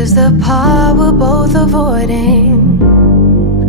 is the part we're both avoiding.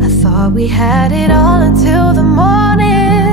I thought we had it all until the morning.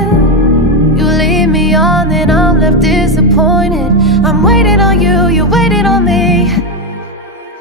You lead me on, then I'm left disappointed. I'm waiting on you, you waiting on me.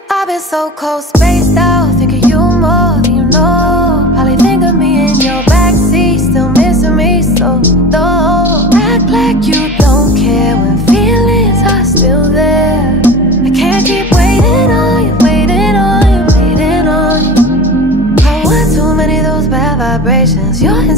I've been so cold, spaced out, thinking you more than you know. Probably think of me in your backseat, still missing me so. Don't act like you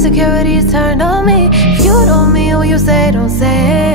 insecurities turned on me. If you don't mean what oh, you say, don't say.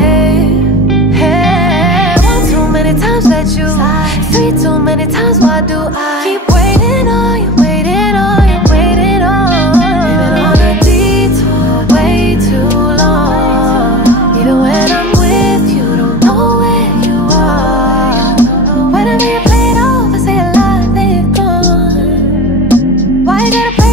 Hey, one too many times let you Three too many times, why do I keep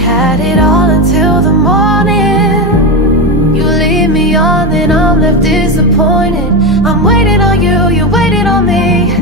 had it all until the morning. You lead me on, then I'm left disappointed. I'm waiting on you, you're waiting on me.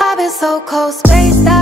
I've been so cold, spaced out,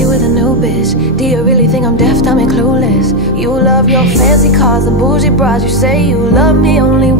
you with a new bitch. Do you really think I'm deaf, dumb, and clueless? You love your fancy cars and bougie bras. You say you love me only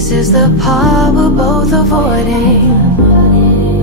This is the part we're both avoiding.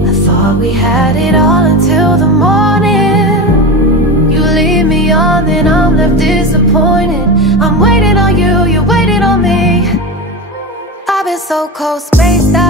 I thought we had it all until the morning. You lead me on, then I'm left disappointed. I'm waiting on you, you're waiting on me. I've been so cold, spaced out,